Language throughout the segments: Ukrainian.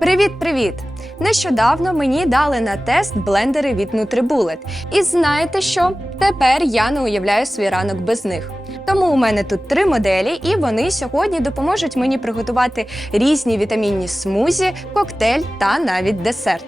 Привіт-привіт! Нещодавно мені дали на тест блендери від Nutribullet. І знаєте що? Тепер я не уявляю свій ранок без них. Тому у мене тут три моделі, і вони сьогодні допоможуть мені приготувати різні вітамінні смузі, коктейль та навіть десерт.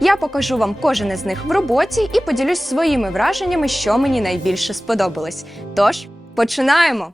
Я покажу вам кожен із них в роботі і поділюсь своїми враженнями, що мені найбільше сподобалось. Тож, починаємо!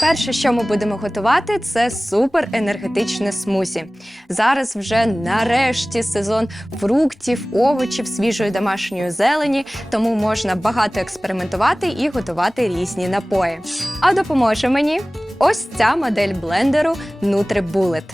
Перше, що ми будемо готувати, це супер енергетичне смузі. Зараз вже нарешті сезон фруктів, овочів, свіжої домашньої зелені, тому можна багато експериментувати і готувати різні напої. А допоможе мені ось ця модель блендеру NutriBullet.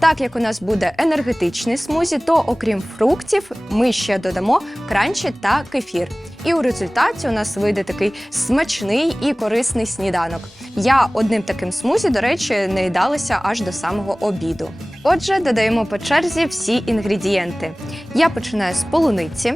Так як у нас буде енергетичний смузі, то окрім фруктів, ми ще додамо кранчі та кефір. І у результаті у нас вийде такий смачний і корисний сніданок. Я одним таким смузі, до речі, не їдалася аж до самого обіду. Отже, додаємо по черзі всі інгредієнти. Я починаю з полуниці.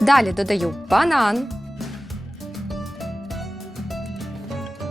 Далі додаю банан.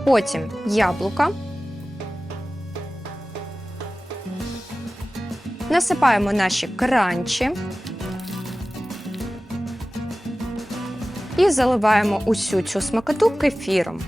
Потім яблука. Насипаємо наші кранчі. І заливаємо усю цю смакоту кефіром.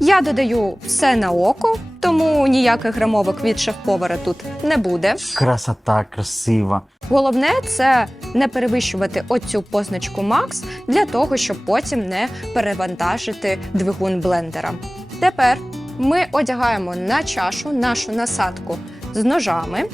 Я додаю все на око, тому ніяких грамовок від шеф-повара тут не буде. Красота, красива. Головне це не перевищувати оцю позначку Max для того, щоб потім не перевантажити двигун блендера. Тепер ми одягаємо на чашу нашу насадку з ножами.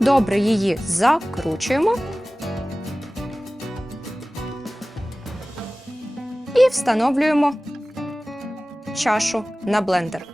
Добре її закручуємо встановлюємо чашу на блендер.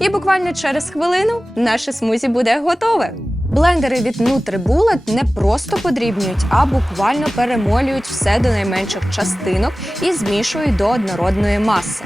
І буквально через хвилину наше смузі буде готове. Блендери від NutriBullet не просто подрібнюють, а буквально перемолюють все до найменших частинок і змішують до однородної маси.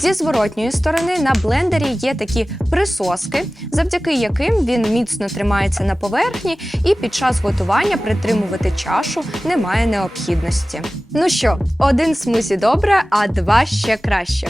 Зі зворотньої сторони на блендері є такі присоски, завдяки яким він міцно тримається на поверхні, і під час готування притримувати чашу немає необхідності. Ну що, один смузі добре, а два ще краще.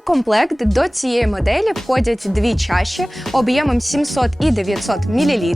У комплект до цієї моделі входять дві чаші об'ємом 700 і 900 мл,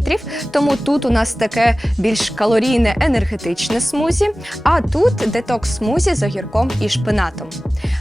тому тут у нас таке більш калорійне енергетичне смузі, а тут детокс смузі з огірком і шпинатом.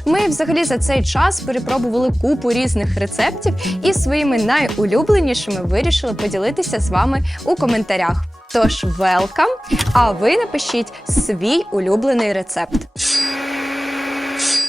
Ми взагалі за цей час перепробували купу різних рецептів і своїми найулюбленішими вирішили поділитися з вами у коментарях. Тож велкам! А ви напишіть свій улюблений рецепт.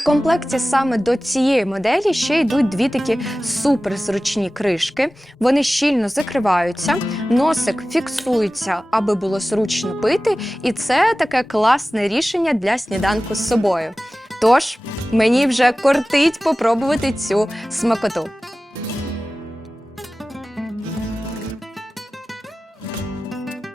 Комплекті саме до цієї моделі ще йдуть дві такі суперзручні кришки. Вони щільно закриваються, носик фіксується, аби було зручно пити, і це таке класне рішення для сніданку з собою. Тож мені вже кортить попробувати цю смакоту.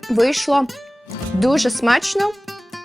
Вийшло дуже смачно,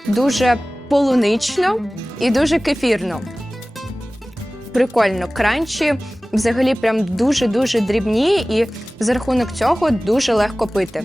дуже полунично і дуже кефірно. Прикольно, кранчі взагалі прям дуже-дуже дрібні, і за рахунок цього дуже легко пити.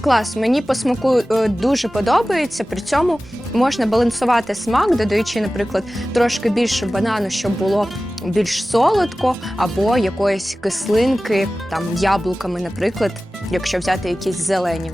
Клас, мені по смаку е, дуже подобається. При цьому можна балансувати смак, додаючи, наприклад, трошки більше банану, щоб було більш солодко, або якоїсь кислинки, там яблуками, наприклад, якщо взяти якісь зелені.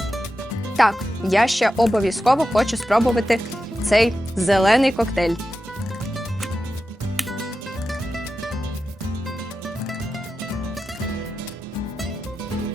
Так, я ще обов'язково хочу спробувати цей зелений коктейль.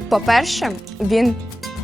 По-перше, він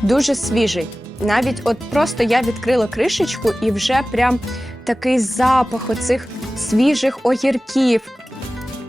дуже свіжий. Навіть от просто я відкрила кришечку і вже прям такий запах оцих свіжих огірків.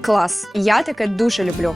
Клас, я таке дуже люблю.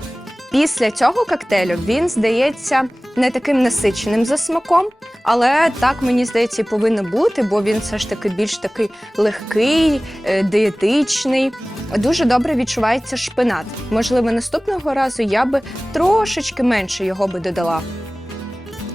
Після цього коктейлю він здається не таким насиченим за смаком, але так мені здається і повинно бути, бо він все ж таки більш такий легкий, е, дієтичний. Дуже добре відчувається шпинат. Можливо, наступного разу я би трошечки менше його би додала.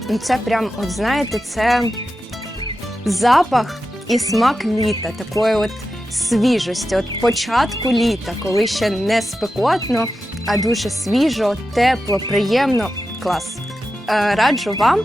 Ну, це прям, от знаєте, це запах і смак літа, такої от свіжості, от початку літа, коли ще не спекотно, а дуже свіжо, тепло, приємно. Клас. Е, раджу вам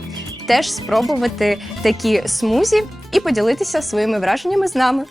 теж спробувати такі смузі і поділитися своїми враженнями з нами.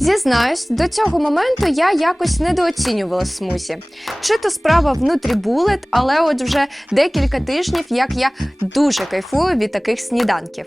Зізнаюсь, до цього моменту я якось недооцінювала смузі. Чи то справа в Нутрібулет, але от вже декілька тижнів, як я дуже кайфую від таких сніданків.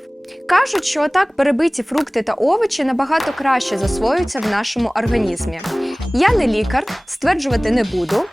Кажуть, що так перебиті фрукти та овочі набагато краще засвоюються в нашому організмі. Я не лікар, стверджувати не буду,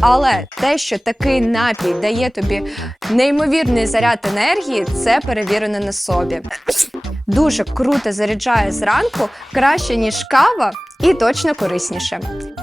але те, що такий напій дає тобі неймовірний заряд енергії, це перевірено на собі. Дуже круто заряджає зранку, краще ніж кава і точно корисніше.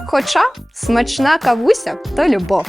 Хоча смачна кавуся то любов.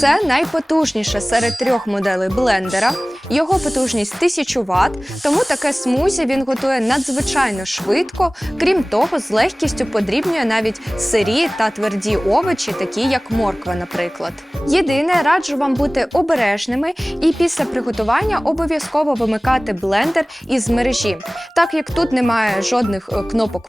Це найпотужніше серед трьох моделей блендера. Його потужність 1000 Вт, тому таке смузі він готує надзвичайно швидко. Крім того, з легкістю подрібнює навіть сирі та тверді овочі, такі як морква, наприклад. Єдине, раджу вам бути обережними і після приготування обов'язково вимикати блендер із мережі, так як тут немає жодних е, кнопок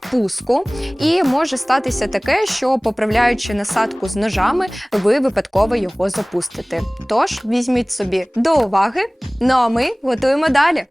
пуску, і може статися таке, що поправляючи насадку з ножами, ви випадково його запустите. Тож візьміть собі до уваги. Ну а ми готуємо далі.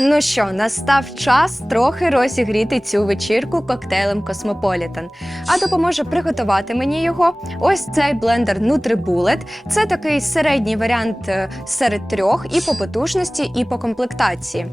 Ну що, настав час трохи розігріти цю вечірку коктейлем Cosmopolitan. А допоможе приготувати мені його ось цей блендер NutriBullet. Це такий середній варіант е, серед трьох і по потужності, і по комплектації.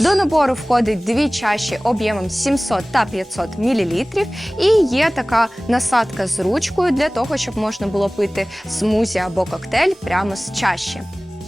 До набору входить дві чаші об'ємом 700 та 500 мл. І є така насадка з ручкою для того, щоб можна було пити смузі або коктейль прямо з чаші.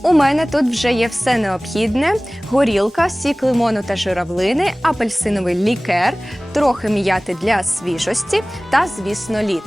У мене тут вже є все необхідне: горілка, сік лимону та журавлини, апельсиновий лікер, трохи м'яти для свіжості та, звісно, лід.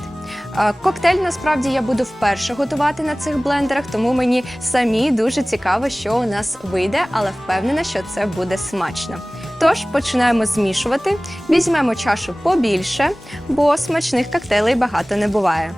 Коктейль насправді я буду вперше готувати на цих блендерах, тому мені самі дуже цікаво, що у нас вийде, але впевнена, що це буде смачно. Тож починаємо змішувати. Візьмемо чашу побільше, бо смачних коктейлей багато не буває.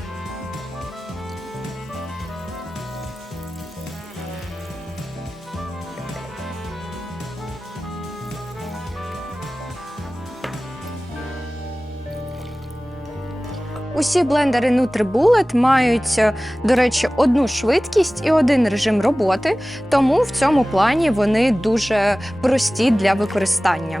Усі блендери NutriBullet мають, е, до речі, одну швидкість і один режим роботи, тому в цьому плані вони дуже прості для використання.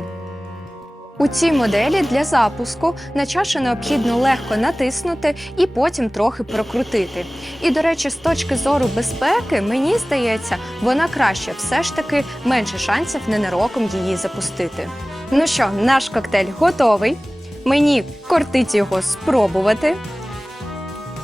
У цій моделі для запуску на чашу необхідно легко натиснути і потім трохи прокрутити. І, до речі, з точки зору безпеки, мені здається, вона краще, все ж таки менше шансів ненароком її запустити. Ну що, наш коктейль готовий. Мені кортить його спробувати.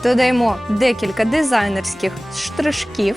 Додаємо декілька дизайнерських штришків.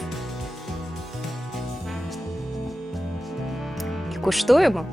І куштуємо.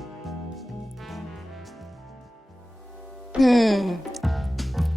м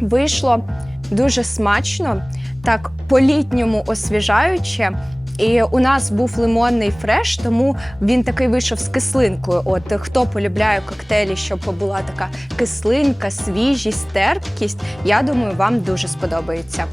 Вийшло дуже смачно, так по-літньому освіжаюче. І у нас був лимонний фреш, тому він такий вийшов з кислинкою. От хто полюбляє коктейлі, щоб була така кислинка, свіжість, терпкість, я думаю, вам дуже сподобається.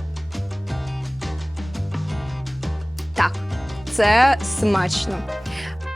Так, це смачно.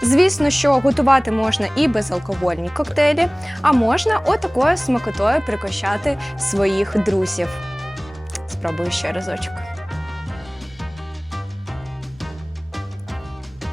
Звісно, що готувати можна і безалкогольні коктейлі, а можна отакою смакотою прикощати своїх друзів. Спробую ще разочок.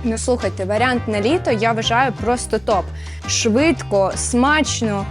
Ну, слухайте, варіант на літо я вважаю просто топ. Швидко, смачно.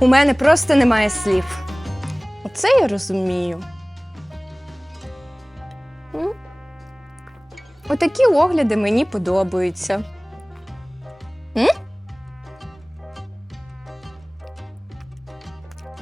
У мене просто немає слів. Оце я розумію. Отакі огляди мені подобаються.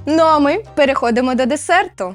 Ну, а ми переходимо до десерту.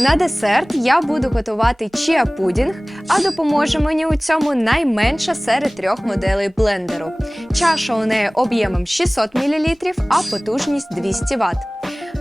На десерт я буду готувати чіа пудінг, а допоможе мені у цьому найменша серед трьох моделей блендеру. Чаша у неї об'ємом 600 мл, а потужність 200 Вт.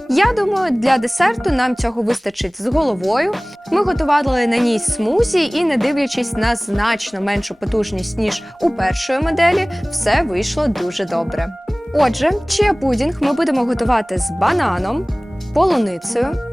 Я думаю, для десерту нам цього вистачить з головою. Ми готували на ній смузі і, не дивлячись на значно меншу потужність, ніж у першої моделі, все вийшло дуже добре. Отже, чия пудінг ми будемо готувати з бананом, полуницею,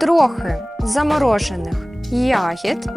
трохи заморожених ягід.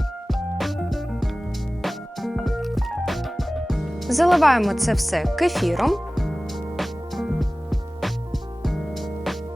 Заливаємо це все кефіром.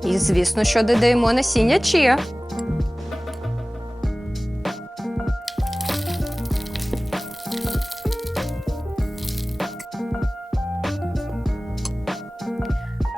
І, звісно, що додаємо насіння чия.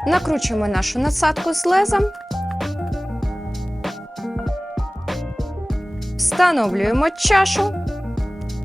Накручуємо нашу насадку з лезом. Встановлюємо чашу.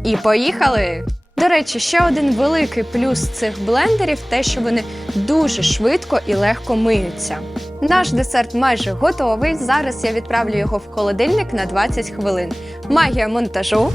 І поїхали! До речі, ще один великий плюс цих блендерів те, що вони дуже швидко і легко миються. Наш десерт майже готовий. Зараз я відправлю його в холодильник на 20 хвилин. Магія монтажу.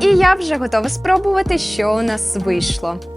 І я вже готова спробувати, що у нас вийшло.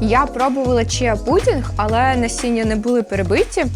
Я пробувала чия пудінг, але насіння не були перебиті,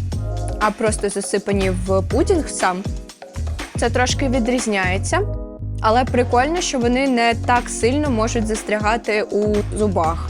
а просто засипані в пудінг сам. Це трошки відрізняється, але прикольно, що вони не так сильно можуть застрягати у зубах.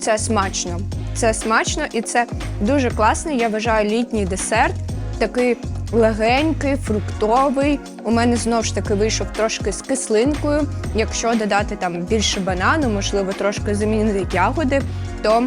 Це смачно. Це смачно і це дуже класний, я вважаю, літній десерт. Такий легенький, фруктовий. У мене знову ж таки вийшов трошки з кислинкою. Якщо додати там більше банану, можливо, трошки замінити ягоди, то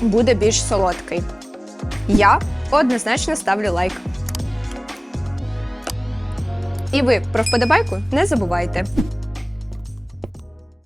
буде більш солодкий. Я однозначно ставлю лайк. І ви про вподобайку не забувайте.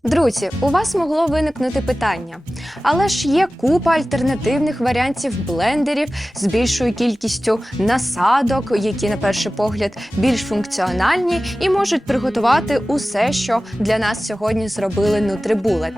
Друзі, у вас могло виникнути питання. Але ж є купа альтернативних варіантів блендерів з більшою кількістю насадок, які на перший погляд більш функціональні і можуть приготувати усе, що для нас сьогодні зробили Nutribullet.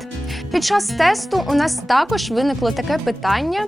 Під час тесту у нас також виникло таке питання,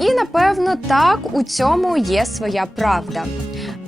і напевно так у цьому є своя правда.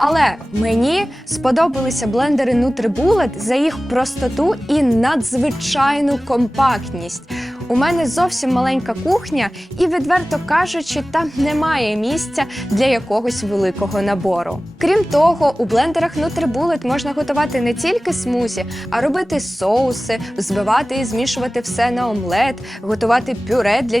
Але мені сподобалися блендери Nutribullet за їх простоту і надзвичайну компактність. У мене зовсім маленька кухня, і, відверто кажучи, там немає місця для якогось великого набору. Крім того, у блендерах Nutribullet можна готувати не тільки смузі, а робити соуси, збивати і змішувати все на омлет, готувати пюре для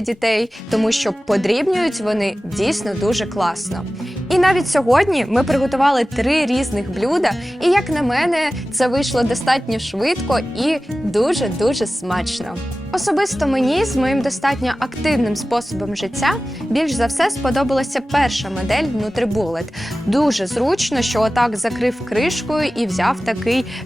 дітей, тому що подрібнюють вони дійсно дуже класно. І навіть сьогодні ми приготували три різних блюда, і як на мене, це вийшло достатньо швидко і дуже дуже смачно. Особисто мені з моїм достатньо активним способом життя більш за все сподобалася перша модель Nutribullet. Дуже зручно, що отак закрив кришкою і взяв такий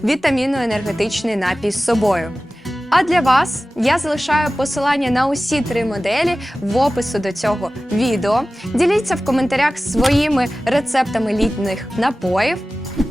вітамінно-енергетичний напій з собою. А для вас я залишаю посилання на усі три моделі в опису до цього відео. Діліться в коментарях своїми рецептами літніх напоїв,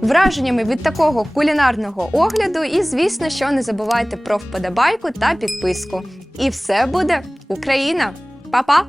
враженнями від такого кулінарного огляду. І, звісно, що не забувайте про вподобайку та підписку. І все буде Україна! Па-па!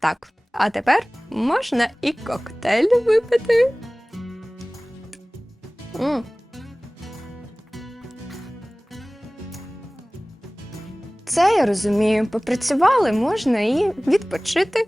Так, а тепер можна і коктейль випити. М. Це я розумію. Попрацювали, можна і відпочити.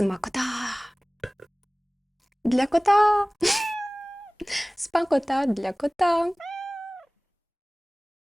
Смакота. Для кота. Смакота для кота.